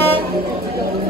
はい